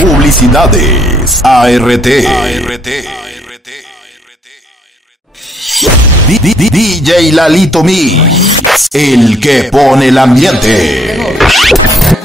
Publicidades. ART. ART. DJ Lalito Mix. El que pone el ambiente.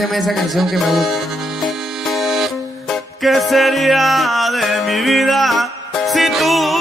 Esa canción que me gusta. ¿Qué sería de mi vida si tú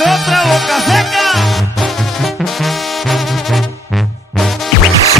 otra boca seca.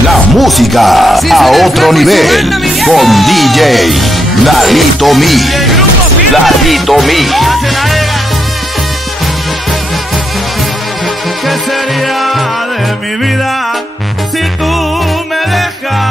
La música a otro nivel. mi. Con DJ Lalito Mix. Y el grupo firme. Lalito Mix. Hace la era. ¿Qué sería de mi vida si tú me dejaras?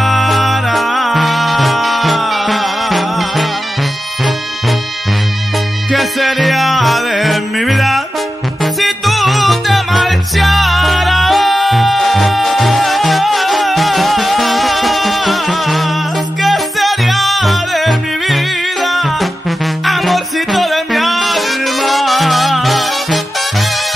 ¿Qué sería de mi vida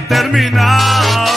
terminaba.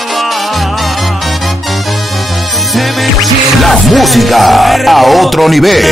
La música a otro nivel.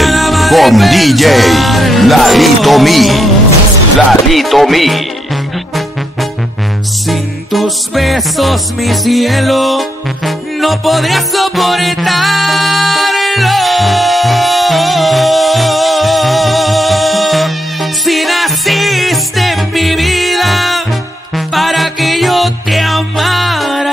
Con DJ Lalito Mix. Lalito Mix. Sin tus besos, mi cielo, no podría soportarlo.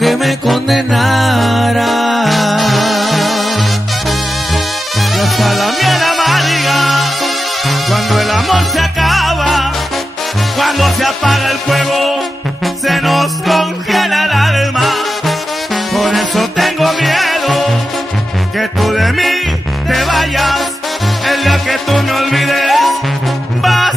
Aunque me condenara.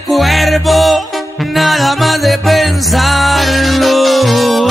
El cuerpo, nada más de pensarlo.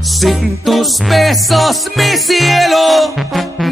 Sin tus besos, mi cielo,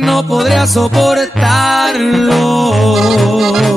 no podría soportarlo.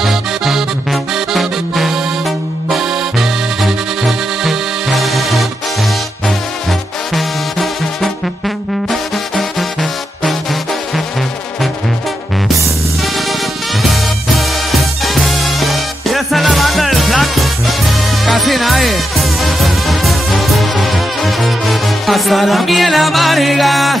Hasta la miel amarga,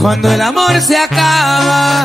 cuando el amor se acaba,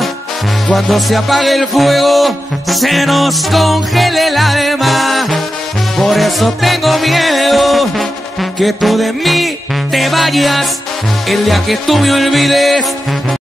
cuando se apague el fuego, se nos congele el alma. Por eso tengo miedo que tú de mí te vayas, el día que tú me olvides,